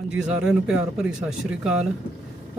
ਹਾਂਜੀ, ਸਾਰਿਆਂ ਨੂੰ ਪਿਆਰ ਭਰੀ ਸਤਿ ਸ਼੍ਰੀ ਅਕਾਲ।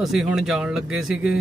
ਅਸੀਂ ਹੁਣ ਜਾਣ ਲੱਗੇ ਸੀਗੇ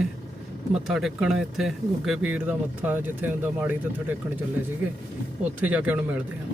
ਮੱਥਾ ਟੇਕਣ, ਇੱਥੇ ਗੁੱਗੇ ਪੀਰ ਦਾ ਮੱਥਾ, ਜਿੱਥੇ ਹੁੰਦਾ ਮਾੜੀ ਤੇ ਉੱਥੇ ਟੇਕਣ ਚੱਲੇ ਸੀਗੇ। ਉੱਥੇ ਜਾ ਕੇ ਹੁਣ ਮਿਲਦੇ ਹਾਂ।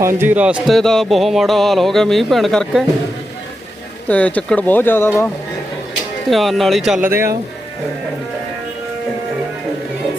ਹਾਂਜੀ, ਰਸਤੇ ਦਾ ਬਹੁਤ ਮਾੜਾ ਹਾਲ ਹੋ ਗਿਆ ਮੀਂਹ ਪੈਣ ਕਰਕੇ ਤੇ ਚੱਕੜ ਬਹੁਤ ਜ਼ਿਆਦਾ ਵਾ। ਧਿਆਨ ਨਾਲ ਹੀ ਚੱਲਦੇ ਆ।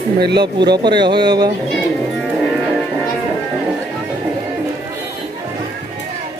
ਮੇਲਾ ਪੂਰਾ ਭਰਿਆ ਹੋਇਆ ਵਾ।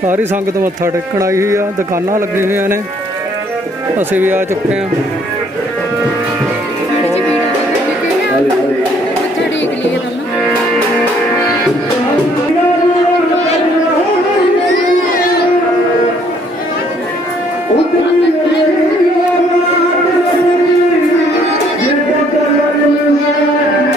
ਸਾਰੀ ਸੰਗਤ ਮੱਥਾ ਟੇਕਣ ਆਈ ਹੋਈ ਆ, ਦੁਕਾਨਾਂ ਲੱਗੀਆਂ ਹੋਈਆਂ ਨੇ। ਅਸੀਂ ਵੀ ਆ ਚੁੱਕੇ ਆ।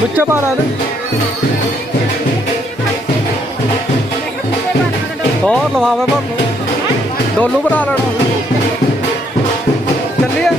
ਵਿੱਚ ਪਾ ਲਾ ਦੇ ਹੋਰ ਲਵਾਵੇ ਪਰ ਡੋਲੂ ਬਣਾ ਲੈਣਾ। ਚੱਲੀਏ।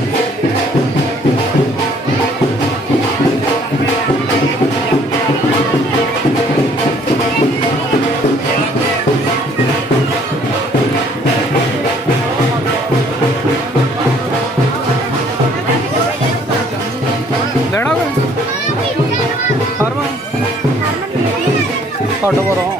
பாட்டு வரும்.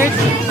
ਇਹਦਾ ਮੈਂ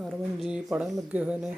ਹਰਮਨ ਜੀ ਪੜਨ ਲੱਗੇ ਹੋਏ ਨੇ।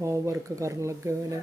ਹੋਮਵਰਕ ਕਰਨ ਲੱਗੇ ਹੋਏ ਨੇ।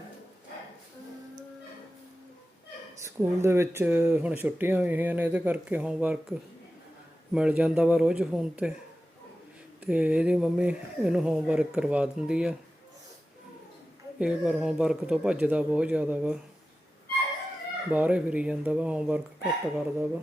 ਸਕੂਲ ਦੇ ਵਿੱਚ ਹੁਣ ਛੁੱਟੀਆਂ ਹੋਈਆਂ ਨੇ, ਇਹਦੇ ਕਰਕੇ ਹੋਮਵਰਕ ਮਿਲ ਜਾਂਦਾ ਵਾ ਰੋਜ਼ ਫੋਨ ਤੇ। ਤੇ ਇਹਦੀ ਮੰਮੀ ਇਹਨੂੰ ਹੋਮਵਰਕ ਕਰਵਾ ਦਿੰਦੀ ਆ। ਇਹ ਪਰ ਹੋਮਵਰਕ ਤੋਂ ਭੱਜਦਾ ਬਹੁਤ ਜ਼ਿਆਦਾ ਵਾ। ਬਾਹਰੇ ਫਿਰੀ ਜਾਂਦਾ ਵਾ ਹੋਮਵਰਕ ਘੱਟ ਕਰਦਾ ਵਾ।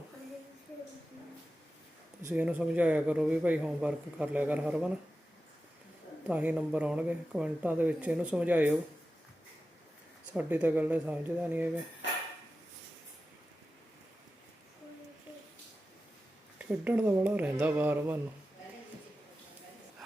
ਤੁਸੀਂ ਇਹਨੂੰ ਸਮਝਾਇਆ ਕਰੋ ਵੀ ਭਾਈ ਹੋਮਵਰਕ ਕਰ ਲਿਆ ਕਰ ਹਰ ਹਰਮਨ ਤਾਂ ਹੀ ਨੰਬਰ ਆਉਣਗੇ। ਕਮੈਂਟਾਂ ਦੇ ਵਿੱਚ ਇਹਨੂੰ ਸਮਝਾਇਓ। ਸਾਡੀ ਤਾਂ ਗੱਲ ਸਮਝਦਾ ਨਹੀਂ ਹੈਗਾ। ਖੇਡਣ ਦਾ ਬੜਾ ਰਹਿੰਦਾ ਵਾ ਹਰਮਨ ਨੂੰ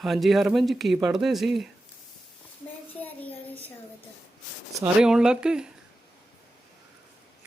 ਹਾਂਜੀ ਹਰਮਨ ਜੀ ਕੀ ਪੜ੍ਹਦੇ ਸੀ? ਮੈਂ ਸਿਆਰੀ ਵਾਲੇ ਸ਼ਬਦ। ਸਾਰੇ ਆਉਣ ਲੱਗ ਗਏ?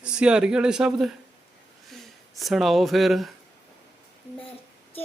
ਸਿਹਾਰੀ ਵਾਲੇ ਸ਼ਬਦ? ਸੁਣਾਓ ਫਿਰ। ਮਿਰਚ।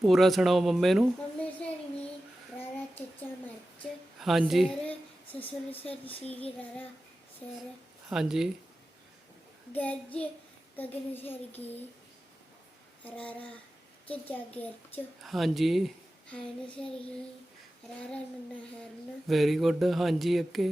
ਪੂਰਾ ਸੁਣਾਓ ਮੰਮੇ ਨੂੰ ਮੰਮੀ ਸਿਆਰੀ ਨੇ ਰਾਰਾ ਚੱਚਾ ਮਿਰਚ ਹਾਂਜੀ। ਸਿਰ ਸਸੁਰ ਸਿਆਰੀ ਸੀਗੀ ਰਾਰਾ ਸਿਰ। ਹਾਂਜੀ। ਗੱਜ ਗਗਨ ਸਿਆਰੀ ਕੀ ਰਾਰਾ ਚੱਚਾ ਗਿਰਚ ਹਾਂਜੀ। ਹੈਨ ਸਿਆਰੀ ਰਾਰਾ ਨੰਨਾ ਹਰਨ ਵੈਰੀ ਗੁੱਡ ਹਾਂਜੀ ਅੱਗੇ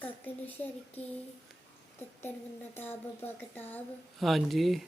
ਕੱਕਨ ਸਿਆਰੀ ਕੀ ਤਤਨ ਨੰਨਾ ਤਾਬ ਬੱਬਾ ਕਿਤਾਬ ਹਾਂਜੀ।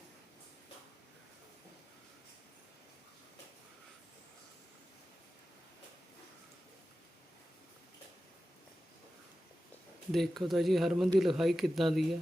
ਦੇਖੋ ਤਾਂ ਜੀ ਹਰਮਨ ਦੀ ਲਿਖਾਈ ਕਿੱਦਾਂ ਦੀ ਹੈ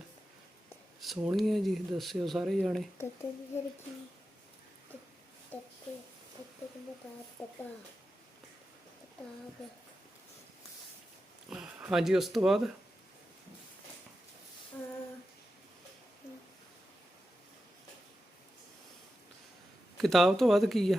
ਸੋਹਣੀ ਹੈ ਜੀ ਦੱਸਿਓ ਸਾਰੇ ਜਾਣੇ। ਤਤਨ ਸਿਆਰੀ ਕੀ? ਤੱਤੇ ਤੱਤੇ ਨੰਨਾ ਤਾਬ ਪਪਾ ਕਿਤਾਬ। ਹਾਂਜੀ ਉਸ ਤੋਂ ਬਾਅਦ? ਕਿਤਾਬ ਤੋਂ ਬਾਅਦ ਕੀ ਆ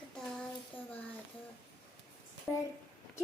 ਕਿਤਾਬ ਤੋਂ ਬਾਅਦ ਮਿਰਚ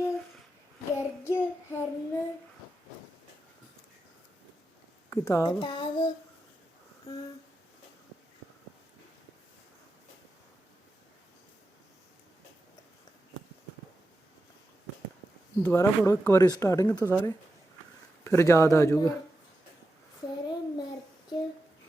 ਗਰਜ ਹਰਨ ਕਿਤਾਬ। ਦੁਬਾਰਾ ਪੜੋ ਇੱਕ ਵਾਰੀ ਸਟਾਰਟਿੰਗ ਤੋਂ ਸਾਰੇ ਫਿਰ ਯਾਦ ਆ ਜਾਊਗਾ। ਸਰ ਮਿਰਚ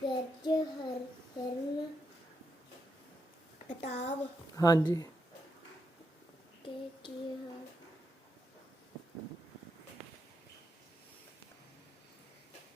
ਗਰਜ ਹਰ ਹਰਨ। ਕਿਤਾਬ। ਹਾਂਜੀ। ਤੇ ਕੀ ਹੈ?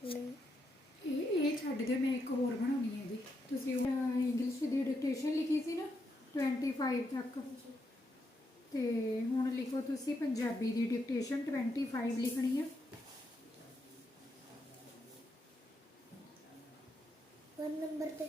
ਨ- ਇਹ ਇਹ ਛੱਡ ਦਿਓ ਮੈਂ ਇੱਕ ਹੋਰ ਬਣਾਉਣੀ ਹੈ ਜੀ। ਤੁਸੀਂ ਇੰਗਲਿਸ਼ ਦੀ ਡਿਕਟੇਸ਼ਨ ਲਿਖੀ ਸੀ ਨਾ 25 ਤੱਕ। ਤੇ ਹੁਣ ਲਿਖੋ ਤੁਸੀਂ ਪੰਜਾਬੀ ਦੀ ਡਿਕਟੇਸ਼ਨ 25 ਲਿਖਣੀ ਹੈ। ਵਨ ਨੰਬਰ ਤੇ।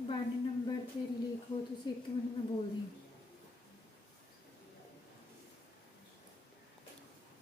1 ਨੰਬਰ ਤੇ ਲਿਖੋ ਤੁਸੀਂ ਇੱਕ ਮਿੰਟ ਮੈਂ ਬੋਲਦੀ ਹਾਂ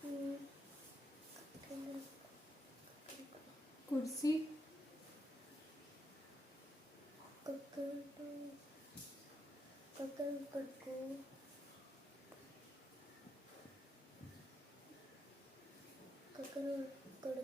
ਹਮ, ਕੁਰਸੀ ਕੁੱਕਰ ਕੁੱਕਰ ਕੁੱਕੂ ਕੁੱਕਰ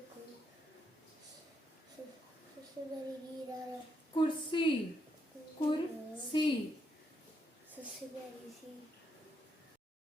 ਕੁੱਕੂ ਗੀਰਾ ਕੁਰਸੀ ਕੁਰਸੀ ਸਸੁਰੀ ਸੀ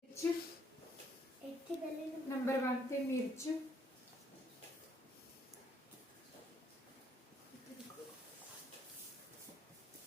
ਮਿਰਚ ਇੱਥੇ ਪਹਿਲੇ ਨੰਬਰ ਨੰਬਰ 1 ਤੇ ਮਿਰਚ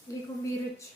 ਲਿਖੋ ਮਿਰਚ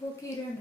ਲਿਖੋ ਕਿਰਨ।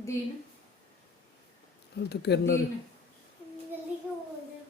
ਦਿਨ। ਹਲ ਤਾਂ ਕਿਰਨਰ ਦਿਨ ਜਲਦੀ ਕਿਉਂ ਬੋਲਦੇ ਹੋ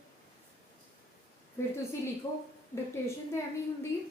ਫਿਰ ਤੁਸੀਂ ਲਿਖੋ ਡਿਕਟੇਸ਼ਨ ਤੇ ਐਵੇਂ ਹੀ ਹੁੰਦੀ ਹੈ।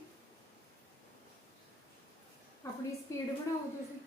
ਆਪਣੀ ਸਪੀਡ ਬਣਾਓ ਤੁਸੀਂ।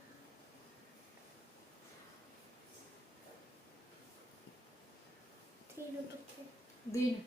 ਤੀਨ ਤੁੱਕੇ ਦਿਨ।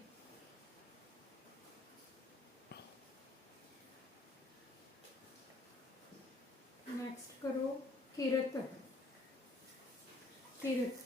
ਨੈਕਸਟ ਕਰੋ ਕਿਰਤ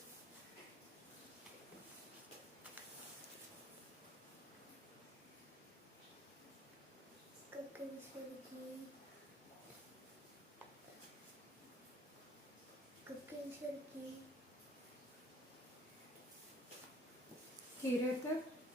ਫਿਰ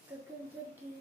ਕੱਕਰ ਸਰ ਕੀ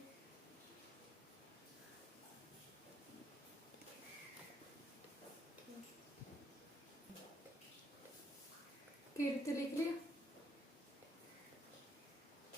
ਕੀ ਕਿਰਤ ਲਿਖ ਲਿਆ।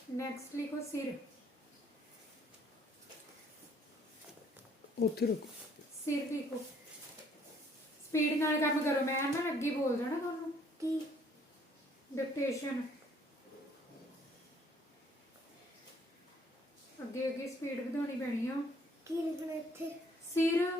ਨੈਕਸਟ ਲਿਖੋ ਸਿਰ। ਉੱਥੇ ਰੱਖੋ। ਸਿਰ ਲਿਖੋ। ਸਪੀਡ ਨਾਲ ਕੰਮ ਕਰੋ ਮੈਂ ਨਾ ਅੱਗੇ ਬੋਲ ਜਾਣਾ ਤੁਹਾਨੂੰ। ਕੀ? ਡਿਕਟੇਸ਼ਨ ਅੱਗੇ ਅੱਗੇ ਸਪੀਡ ਵਧਾਉਣੀ ਪੈਣੀ ਆ। ਕੀ ਲਿਖਣਾ ਇੱਥੇ? ਸਿਰ।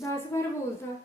10 ਵਾਰ ਬੋਲਤਾ।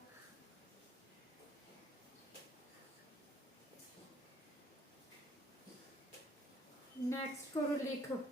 ਨੈਕਸਟ ਕਰੋ ਲਿਖ ਤੀਰ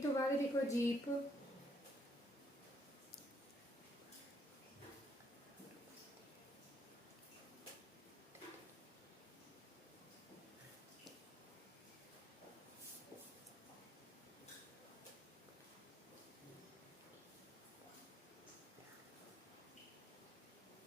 ਤੀਰ ਤੋਂ ਬਾਅਦ ਲਿਖੋ ਜੀਪ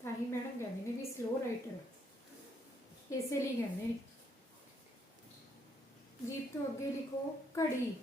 ਤਾਂ ਹੀ ਮੈਡਮ ਕਹਿੰਦੇ ਨੇ ਵੀ ਸਲੋ ਰਾਈਟਰ ਇਸੇ ਲਈ ਕਹਿੰਦੇ ਨੇ। ਜੀਪ ਤੋਂ ਅੱਗੇ ਲਿਖੋ ਘੜੀ।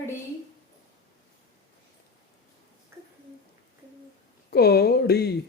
ਘੜੀ। ਘੜੀ।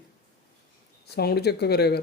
ਸਾਊਂਡ ਚੈੱਕ ਕਰਿਆ ਕਰ।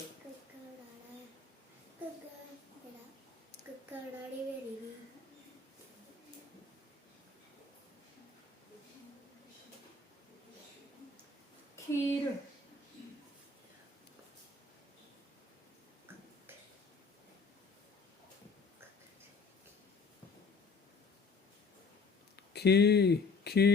ਖੀ ਖੀ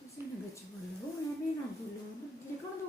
ਤੁਸੀਂ ਨਾ ਵਿੱਚ ਬੋਲੋ ਐਵੇਂ ਨਾ ਬੋਲੋ। ਲਿਖਣ ਦੋ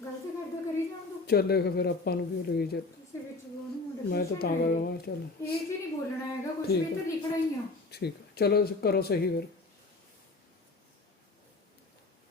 ਗਲਤ ਕਰਦਾ ਕਰੀ ਜਾਣ ਦੋ ਚੱਲੇ ਫਿਰ ਆਪਾਂ ਨੂੰ ਵੀ ਲਈ ਚੱਲ। ਤੁਸੀਂ ਵਿੱਚ ਬੋਲੋ ਮੈਂ ਤਾਂ ਤਾਂ ਕਰਾਂ ਚੱਲ। ਇਹ ਵੀ ਨਹੀਂ ਬੋਲਣਾ ਹੈਗਾ ਕੁਝ ਵੀ ਤਾਂ ਲਿਖਣਾ ਹੀ ਆ। ਠੀਕ ਹੈ। ਚਲੋ ਕਰੋ ਸਹੀ ਫਿਰ।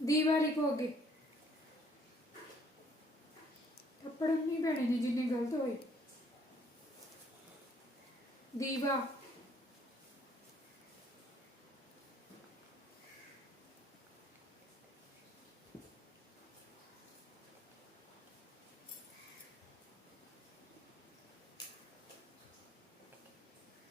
ਦੀਵਾ ਲਿਖੋ ਅੱਗੇ। ਥੱਪੜ ਨਹੀਂ ਨੇ ਜਿੰਨੇ ਗਲਤ ਹੋਏ ਦੀਵਾ।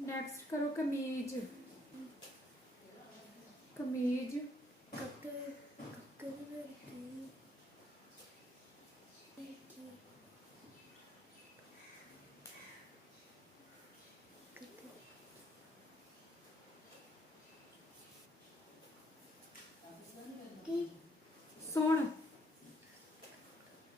ਨੈਕਸਟ ਕਰੋ ਕਮੀਜ਼। ਕਮੀਜ਼।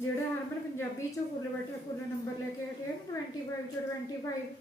ਜਿਹੜਾ ਹਰਮਨ ਪੰਜਾਬੀ ਚੋਂ ਫੁੱਲ ਬਟਾ ਫੁੱਲ ਨੰਬਰ ਲੈ ਕੇ ਹਟਿਆ 25 ਚੋਂ 25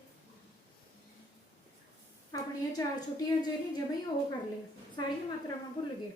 ਆਪਣੀਆਂ ਚਾਰ ਛੁੱਟੀਆਂ ਚ ਨਹੀਂ ਜਮਾ ਉਹ ਕਰ ਲਿਆ ਸਾਰੀਆਂ ਮਾਤਰਾਵਾਂ ਭੁੱਲ ਗਏ।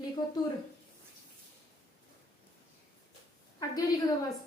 ਲਿਖੋ ਤੁਰ। ਅੱਗੇ ਲਿਖ ਦੋ ਬਸ।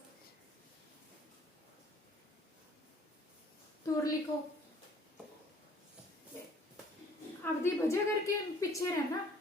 ਤੁਰ ਲਿਖੋ। ਆਪਦੀ ਵਜ੍ਹਾ ਕਰਕੇ ਪਿੱਛੇ ਰਹਿਣਾ।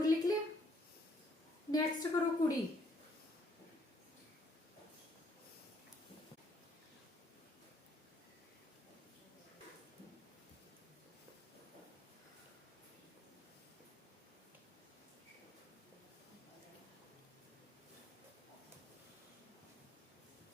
ਸੂਰ ਲਿਖ ਲਿਆ? ਨੈਕਸਟ ਕਰੋ ਕੁੜੀ।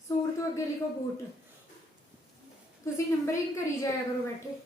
ਸੂਰ ਤੋਂ ਅੱਗੇ ਲਿਖੋ ਬੂਟ। ਤੁਸੀਂ ਨੰਬਰਿੰਗ ਕਰੀ ਜਾਇਆ ਕਰੋ ਬੈਠੇ।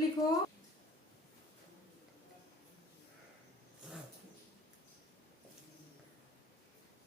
ਸੂਰ ਲਿਖੋ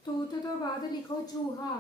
ਤੂਤ ਤੋਂ ਬਾਅਦ ਲਿਖੋ ਚੂਹਾ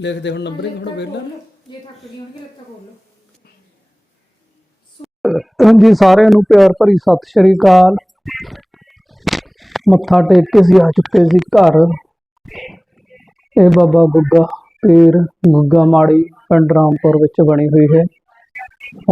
ਲਿਖਦੇ ਹੁਣ ਨੰਬਰਿੰਗ ਹੁਣ ਵੇਲਾ ਜੇ ਥੱਕ ਗਈ ਹੋਣਗੇ ਲੱਤਾਂ ਖੋਲ ਲਓ। ਹਾਂਜੀ ਸਾਰਿਆਂ ਨੂੰ ਪਿਆਰ ਭਰੀ ਸਤਿ ਸ਼੍ਰੀ ਅਕਾਲ। ਮੱਥਾ ਟੇਕ ਕੇ ਸੀ, ਆ ਚੁੱਕੇ ਸੀ ਘਰ। ਇਹ ਬਾਬਾ ਗੁੱਗਾ ਪੀਰ ਗੁੱਗਾ ਮਾੜੀ ਪਿੰਡ ਰਾਮਪੁਰ ਵਿੱਚ ਬਣੀ ਹੋਈ ਹੈ।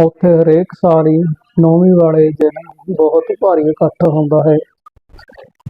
ਉੱਥੇ ਹਰੇਕ ਸਾਲ ਹੀ ਨੌਵੀਂ ਵਾਲੇ ਦਿਨ ਬਹੁਤ ਭਾਰੀ ਇਕੱਠ ਹੁੰਦਾ ਹੈ।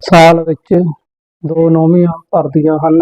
ਸਾਲ ਵਿੱਚ ਦੋ ਨੌਵੀਆਂ ਭਰਦੀਆਂ ਹਨ।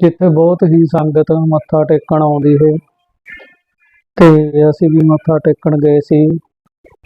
ਜਿੱਥੇ ਬਹੁਤ ਹੀ ਸੰਗਤ ਮੱਥਾ ਟੇਕਣ ਆਉਂਦੀ ਹੈ। ਤੇ ਅਸੀਂ ਵੀ ਮੱਥਾ ਟੇਕਣ ਗਏ ਸੀ।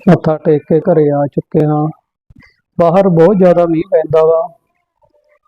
ਮੱਥਾ ਟੇਕ ਕੇ ਘਰੇ ਆ ਚੁੱਕੇ ਹਾਂ। ਬਾਹਰ ਬਹੁਤ ਜ਼ਿਆਦਾ ਮੀਂਹ ਪੈਂਦਾ ਵਾ।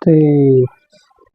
ਤੇ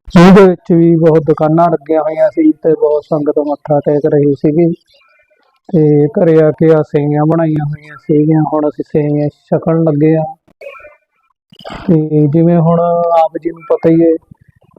ਉਹਦੇ ਵਿੱਚ ਵੀ ਬਹੁਤ ਦੁਕਾਨਾਂ ਲੱਗੀਆਂ ਹੋਈਆਂ ਸੀ ਤੇ ਬਹੁਤ ਸੰਗਤ ਮੱਥਾ ਟੇਕ ਰਹੀ ਸੀਗੀ। ਤੇ ਘਰੇ ਆ ਕੇ ਆ ਸੇਵੀਆਂ ਬਣਾਈਆਂ ਹੋਈਆਂ ਸੀਗੀਆਂ। ਹੁਣ ਅਸੀਂ ਸੇਵੀਆਂ ਛਕਣ ਲੱਗੇ ਆ ਤੇ ਜਿਵੇਂ ਹੁਣ ਆਪ ਜੀ ਨੂੰ ਪਤਾ ਹੀ ਹੈ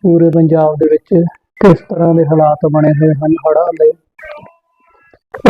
ਪੂਰੇ ਪੰਜਾਬ ਦੇ ਵਿੱਚ ਕਿਸ ਤਰ੍ਹਾਂ ਦੇ ਹਾਲਾਤ ਬਣੇ ਹੋਏ ਹਨ ਹੜ੍ਹਾਂ ਦੇ?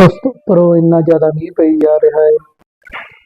ਉਸ ਤੋਂ ਉੱਪਰੋਂ ਇੰਨਾ ਜ਼ਿਆਦਾ ਮੀਂਹ ਪਈ ਜਾ ਰਿਹਾ ਹੈ।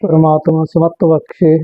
ਪਰਮਾਤਮਾ ਸਮਤ ਬਖਸ਼ੇ,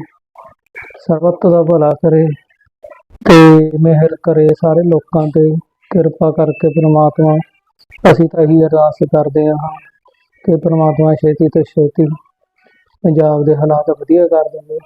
ਸਰਬੱਤ ਦਾ ਭਲਾ ਕਰੇ ਤੇ ਮਿਹਰ ਕਰੇ ਸਾਰੇ ਲੋਕਾਂ ਤੇ। ਕਿਰਪਾ ਕਰਕੇ ਪਰਮਾਤਮਾ, ਅਸੀਂ ਤਾਂ ਇਹੀ ਅਰਦਾਸ ਕਰਦੇ ਹਾਂ ਕਿ ਪਰਮਾਤਮਾ ਛੇਤੀ ਤੋਂ ਛੇਤੀ ਪੰਜਾਬ ਦੇ ਹਾਲਾਤ ਵਧੀਆ ਕਰ ਦੇਵੇ,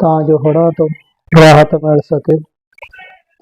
ਤਾਂ ਜੋ ਹੜ੍ਹਾਂ ਤੋਂ ਰਾਹਤ ਮਿਲ ਸਕੇ।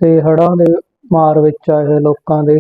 ਤੇ ਹੜ੍ਹਾਂ ਦੇ ਮਾਰ ਵਿੱਚ ਆਏ ਲੋਕਾਂ ਦੇ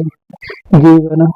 ਜੀਵਨ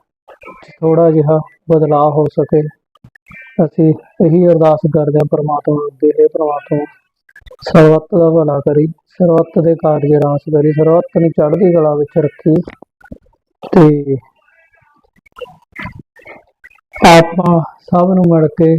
ਥੋੜਾ ਜਿਹਾ ਬਦਲਾਅ ਹੋ ਸਕੇ। ਅਸੀਂ ਇਹੀ ਅਰਦਾਸ ਕਰਦੇ ਹਾਂ ਪ੍ਰਮਾਤਮਾ ਅੱਗੇ ਹੈ ਪ੍ਰਮਾਤਮਾ ਸਰਬੱਤ ਦਾ ਭਲਾ ਕਰੀ, ਸਰਬੱਤ ਦੇ ਕਾਰਜ ਰਾਸ ਕਰੀ, ਸਰਬੱਤ ਨੂੰ ਚੜ੍ਹਦੀ ਕਲਾ ਵਿੱਚ ਰੱਖੀ ਤੇ ਆਪਾਂ ਸਭ ਨੂੰ ਮਿਲ ਕੇ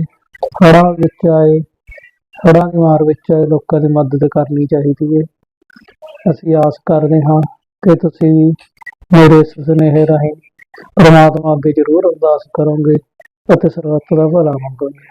ਹੜ੍ਹਾਂ ਵਿੱਚ ਆਏ, ਹੜ੍ਹਾਂ ਦੀ ਮਾਰ ਵਿੱਚ ਆਏ, ਲੋਕਾਂ ਦੀ ਮਦਦ ਕਰਨੀ ਚਾਹੀਦੀ ਹੈ। ਅਸੀਂ ਆਸ ਕਰਦੇ ਹਾਂ ਕਿ ਤੁਸੀਂ ਮੇਰੇ ਇਸ ਸੁਨੇਹੇ ਰਾਹੀਂ ਪ੍ਰਮਾਤਮਾ ਅੱਗੇ ਜ਼ਰੂਰ ਅਰਦਾਸ ਕਰੋਗੇ ਅਤੇ ਸਰਬੱਤ ਦਾ ਭਲਾ ਮੰਗੋਗੇ।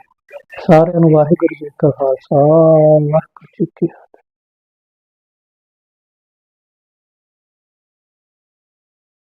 ਸਾਰਿਆਂ ਨੂੰ ਵਾਹਿਗੁਰੂ ਜੀ ਕਾ ਖਾਲਸਾ, ਵਾਹਿਗੁਰੂ ਜੀ ਕੀ